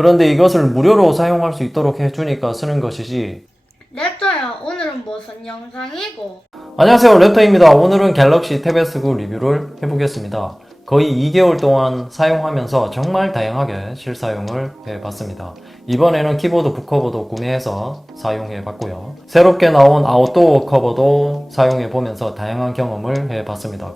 그런데 이것을 무료로 사용할 수 있도록 해주니까 쓰는 것이지. 랩터야 오늘은 무슨 영상이고? 안녕하세요 랩터입니다. 오늘은 갤럭시 탭 S9 리뷰를 해보겠습니다. 거의 2개월 동안 사용하면서 정말 다양하게 실사용을 해봤습니다. 이번에는 키보드 북커버도 구매해서 사용해봤고요. 새롭게 나온 아웃도어 커버도 사용해보면서 다양한 경험을 해봤습니다.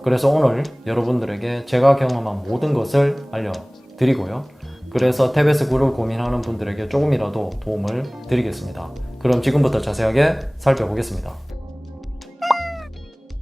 그래서 오늘 여러분들에게 제가 경험한 모든 것을 알려드리고요 그래서 탭 S9를 고민하는 분들에게 조금이라도 도움을 드리겠습니다 그럼 지금부터 자세하게 살펴보겠습니다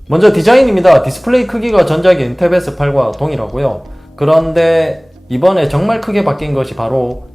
먼저 디자인입니다. 디스플레이 크기가 전작인 탭 S8과 동일하고요. 그런데 이번에 정말 크게 바뀐 것이 바로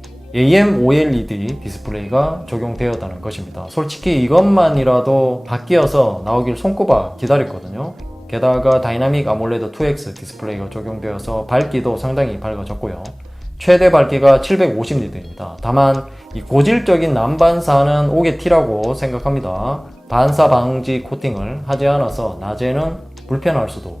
AM OLED 디스플레이가 적용되었다는 것입니다. 솔직히 이것만이라도 바뀌어서 나오길 손꼽아 기다렸거든요. 게다가 다이나믹 아몰레드 2X 디스플레이가 적용되어서 밝기도 상당히 밝아졌고요. 최대 밝기가 750니트입니다. 다만 이 고질적인 난반사는 5개 T라고 생각합니다. 반사 방지 코팅을 하지 않아서 낮에는 불편할 수도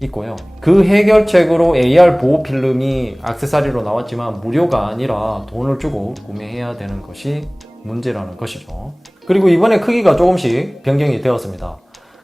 있고요. 그 해결책으로 AR 보호 필름이 악세사리로 나왔지만 무료가 아니라 돈을 주고 구매해야 되는 것이 문제라는 것이죠. 그리고 이번에 크기가 조금씩 변경이 되었습니다.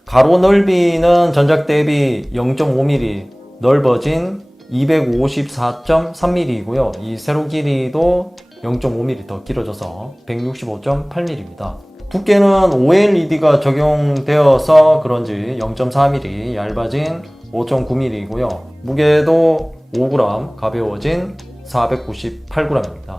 가로 넓이는 전작 대비 0.5mm 넓어진 254.3mm이고요. 이 세로 길이도 0.5mm 더 길어져서 165.8mm입니다. 두께는 OLED가 적용되어서 그런지 0.4mm 얇아진 5.9mm이고요. 무게도 5g 가벼워진 498g입니다.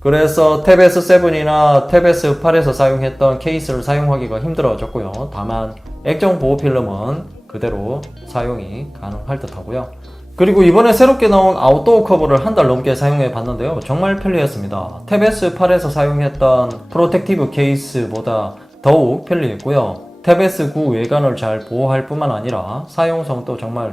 그래서 탭 S7이나 탭 S8에서 사용했던 케이스를 사용하기가 힘들어졌고요. 다만 액정 보호 필름은 그대로 사용이 가능할 듯 하고요. 그리고 이번에 새롭게 나온 아웃도어 커버를 한 달 넘게 사용해 봤는데요. 정말 편리했습니다. 탭 S8에서 사용했던 프로텍티브 케이스보다 더욱 편리했고요. 탭 S9 외관을 잘 보호할 뿐만 아니라 사용성도 정말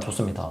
좋습니다.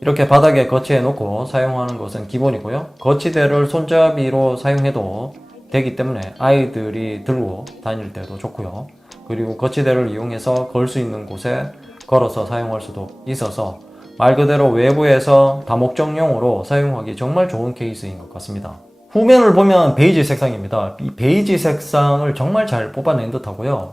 이렇게 바닥에 거치해 놓고 사용하는 것은 기본이고요. 거치대를 손잡이로 사용해도 되기 때문에 아이들이 들고 다닐 때도 좋고요. 그리고 거치대를 이용해서 걸 수 있는 곳에 걸어서 사용할 수도 있어서 말 그대로 외부에서 다목적용으로 사용하기 정말 좋은 케이스인 것 같습니다. 후면을 보면 베이지 색상입니다. 이 베이지 색상을 정말 잘 뽑아낸 듯 하고요.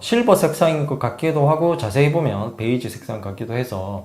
실버 색상인 것 같기도 하고 자세히 보면 베이지 색상 같기도 해서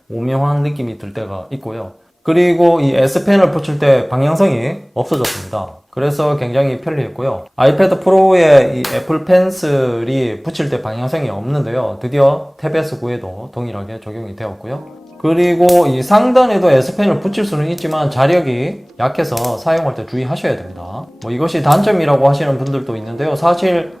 오묘한 느낌이 들 때가 있고요. 그리고 이 S펜을 붙일 때 방향성이 없어졌습니다. 그래서 굉장히 편리했고요. 아이패드 프로의 이 애플 펜슬이 붙일 때 방향성이 없는데요. 드디어 탭 S9에도 동일하게 적용이 되었고요. 그리고 이 상단에도 S펜을 붙일 수는 있지만 자력이 약해서 사용할 때 주의하셔야 됩니다. 뭐 이것이 단점이라고 하시는 분들도 있는데요. 사실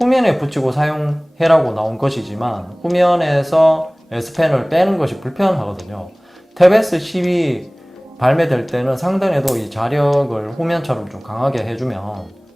후면에 붙이고 사용해라고 나온 것이지만 후면에서 S펜을 빼는 것이 불편하거든요. 탭 S10이 발매될 때는 상단에도 이 자력을 후면처럼 좀 강하게 해주면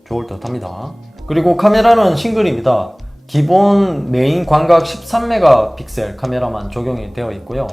좋을 듯 합니다. 그리고 카메라는 싱글입니다. 기본 메인 광각 13메가픽셀 카메라만 적용이 되어 있고요.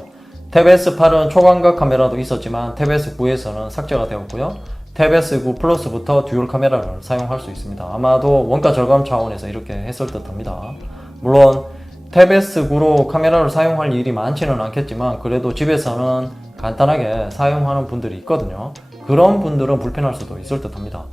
탭 S8은 초광각 카메라도 있었지만 탭 S9에서는 삭제가 되었고요. 탭 S9 플러스부터 듀얼 카메라를 사용할 수 있습니다. 아마도 원가 절감 차원에서 이렇게 했을 듯 합니다. 물론 탭 S9로 카메라를 사용할 일이 많지는 않겠지만 그래도 집에서는 간단하게 사용하는 분들이 있거든요. 그런 분들은 불편할 수도 있을 듯 합니다.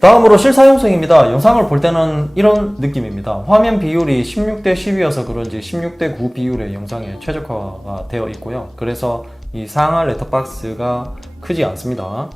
다음으로 실사용성입니다. 영상을 볼 때는 이런 느낌입니다. 화면 비율이 16대 10이어서 그런지 16대 9 비율의 영상에 최적화가 되어 있고요. 그래서 이 상하 레터박스가 크지 않습니다.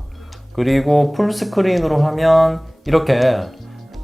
그리고 풀스크린으로 하면 이렇게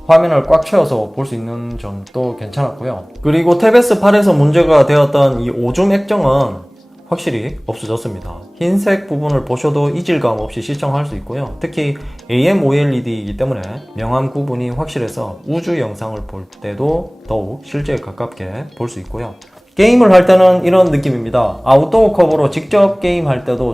화면을 꽉 채워서 볼 수 있는 점도 괜찮았고요. 그리고 탭 S8에서 문제가 되었던 이 오줌 액정은 확실히 없어졌습니다. 흰색 부분을 보셔도 이질감 없이 시청할 수 있고요. 특히 AM OLED이기 때문에 명암 구분이 확실해서 우주 영상을 볼 때도 더욱 실제에 가깝게 볼 수 있고요. 게임을 할 때는 이런 느낌입니다. 아웃도어 커버로 직접 게임할 때도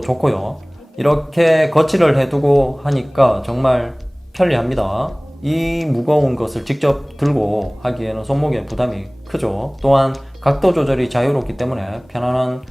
좋고요. 이렇게 거치를 해두고 하니까 정말 편리합니다. 이 무거운 것을 직접 들고 하기에는 손목에 부담이 크죠. 또한 각도 조절이 자유롭기 때문에 편안한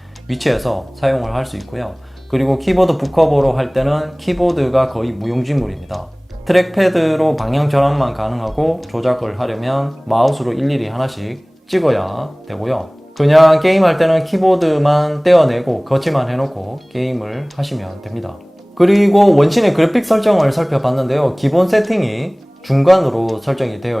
위치에서 사용을 할 수 있고요. 그리고 키보드 북커버로 할 때는 키보드가 거의 무용지물입니다. 트랙패드로 방향 전환만 가능하고 조작을 하려면 마우스로 일일이 하나씩 찍어야 되고요. 그냥 게임할 때는 키보드만 떼어내고 거치만 해놓고 게임을 하시면 됩니다. 그리고 원신의 그래픽 설정을 살펴봤는데요. 기본 세팅이 중간으로 설정이 되어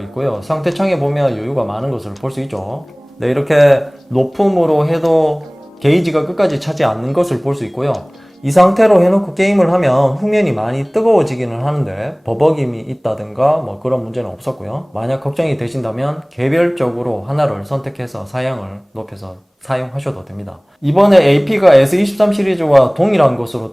있고요. 상태창에 보면 여유가 많은 것을 볼 수 있죠. 네, 이렇게 높음으로 해도 게이지가 끝까지 차지 않는 것을 볼 수 있고요. 이 상태로 해놓고 게임을 하면 후면이 많이 뜨거워지기는 하는데 버벅임이 있다든가 뭐 그런 문제는 없었고요. 만약 걱정이 되신다면 개별적으로 하나를 선택해서 사양을 높여서 사용하셔도 됩니다. 이번에 AP가 S23 시리즈와 동일한 것으로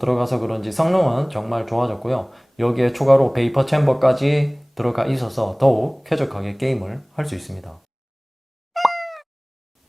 들어가서 그런지 성능은 정말 좋아졌고요. 여기에 추가로 베이퍼 챔버까지 들어가 있어서 더욱 쾌적하게 게임을 할 수 있습니다.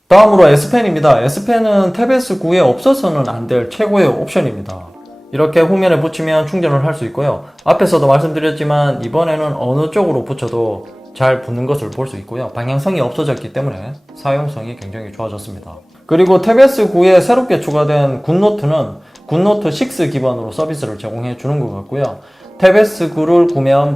다음으로 S펜입니다. S펜은 탭S 9에 없어서는 안 될 최고의 옵션입니다. 이렇게 후면에 붙이면 충전을 할 수 있고요. 앞에서도 말씀드렸지만 이번에는 어느 쪽으로 붙여도 잘 붙는 것을 볼 수 있고요. 방향성이 없어졌기 때문에 사용성이 굉장히 좋아졌습니다. 그리고 탭S 9에 새롭게 추가된 굿노트는 굿노트 6 기반으로 서비스를 제공해 주는 것 같고요. 탭S 9를 구매한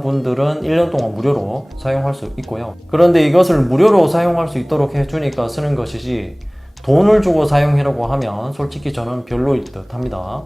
분들은 1년 동안 무료로 사용할 수 있고요. 그런데 이것을 무료로 사용할 수 있도록 해주니까 쓰는 것이지 돈을 주고 사용하려고 하면 솔직히 저는 별로일 듯 합니다.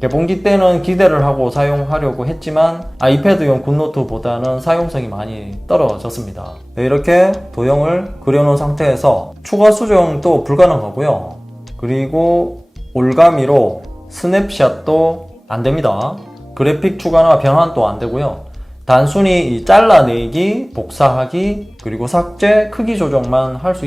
개봉기 때는 기대를 하고 사용하려고 했지만 아이패드용 굿노트보다는 사용성이 많이 떨어졌습니다. 네, 이렇게 도형을 그려놓은 상태에서 추가 수정도 불가능하고요. 그리고 올가미로 스냅샷도 안 됩니다. 그래픽 추가나 변환도 안 되고요. 단순히 이 잘라내기, 복사하기, 그리고 삭제, 크기 조정만 할 수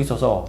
있어서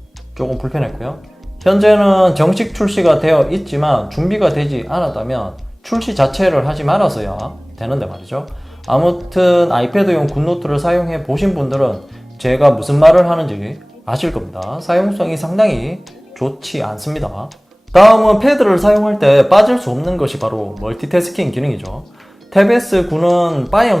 조금 불편했고요. 현재는 정식 출시가 되어 있지만 준비가 되지 않았다면 출시 자체를 하지 말았어야 되는데 말이죠. 아무튼 아이패드용 굿노트를 사용해 보신 분들은 제가 무슨 말을 하는지 아실 겁니다. 사용성이 상당히 좋지 않습니다. 다음은 패드를 사용할 때 빠질 수 없는 것이 바로 멀티태스킹 기능이죠. 탭S 9는 빠이언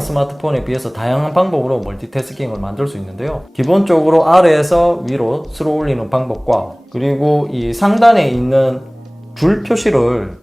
스마트폰에 비해서 다양한 방법으로 멀티태스킹을 만들 수 있는데요. 기본적으로 아래에서 위로 스로 올리는 방법과 그리고 이 상단에 있는 줄 표시를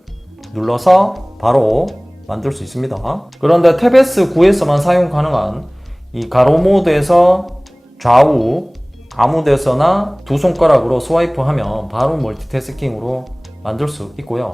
눌러서 바로 만들 수 있습니다. 그런데 탭S 9에서만 사용 가능한 이 가로 모드에서 좌우 아무 데서나 두 손가락으로 스와이프하면 바로 멀티태스킹으로 만들 수 있고요.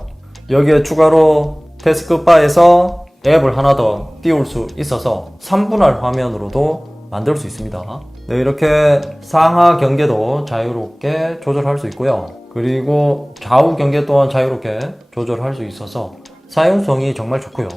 여기에 추가로 태스크바에서 앱을 하나 더 띄울 수 있어서 3분할 화면으로도 만들 수 있습니다. 네, 이렇게 상하 경계도 자유롭게 조절할 수 있고요. 그리고 좌우 경계 또한 자유롭게 조절할 수 있어서 사용성이 정말 좋고요.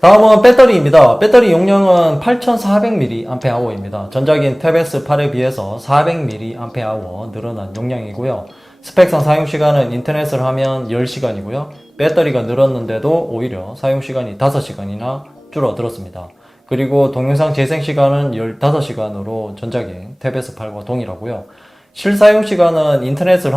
다음은 배터리입니다. 배터리 용량은 8400mAh입니다. 전작인 탭S 8에 비해서 400mAh 늘어난 용량이고요. 스펙상 사용시간은 인터넷을 하면 10시간이고요. 배터리가 늘었는데도 오히려 사용시간이 5시간이나 줄어들었습니다. 그리고 동영상 재생시간은 15시간으로 전작인 탭S 8과 동일하고요. 실사용시간은 인터넷을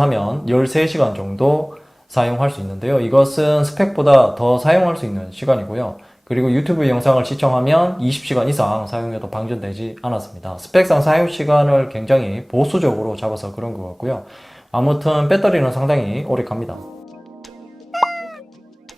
하면 13시간 정도 사용할 수 있는데요. 이것은 스펙보다 더 사용할 수 있는 시간이고요. 그리고 유튜브 영상을 시청하면 20시간 이상 사용해도 방전되지 않았습니다. 스펙상 사용 시간을 굉장히 보수적으로 잡아서 그런 것 같고요. 아무튼 배터리는 상당히 오래 갑니다.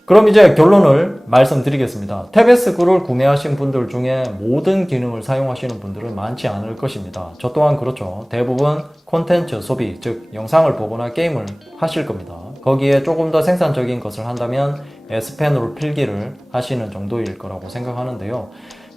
그럼 이제 결론을 말씀드리겠습니다. 탭S 9를 구매하신 분들 중에 모든 기능을 사용하시는 분들은 많지 않을 것입니다. 저 또한 그렇죠. 대부분 콘텐츠 소비, 즉 영상을 보거나 게임을 하실 겁니다. 거기에 조금 더 생산적인 것을 한다면 S펜으로 필기를 하시는 정도일 거라고 생각하는데요.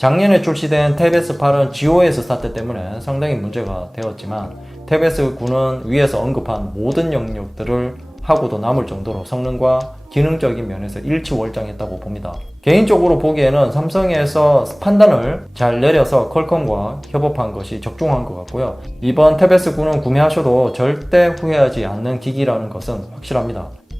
작년에 출시된 탭S 8은 GOS 스타트 때문에 상당히 문제가 되었지만 탭S 9는 위에서 언급한 모든 영역들을 하고도 남을 정도로 성능과 기능적인 면에서 일치월장했다고 봅니다. 개인적으로 보기에는 삼성에서 판단을 잘 내려서 퀄컴과 협업한 것이 적중한 것 같고요. 이번 탭S 9는 구매하셔도 절대 후회하지 않는 기기라는 것은 확실합니다.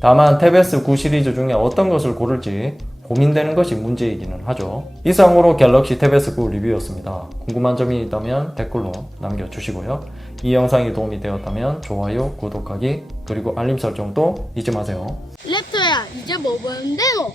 다만 탭S 9 시리즈 중에 어떤 것을 고를지 고민되는 것이 문제이기는 하죠. 이상으로 갤럭시 탭S 9 리뷰였습니다. 궁금한 점이 있다면 댓글로 남겨주시고요. 이 영상이 도움이 되었다면 좋아요, 구독하기, 그리고 알림 설정도 잊지 마세요. 랩터야 이제 뭐 보는데 너?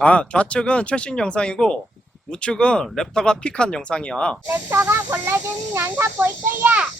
아, 좌측은 최신 영상이고 우측은 랩터가 픽한 영상이야. 랩터가 골라주는 영상 볼 거야.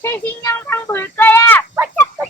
최신 영상 볼 거야.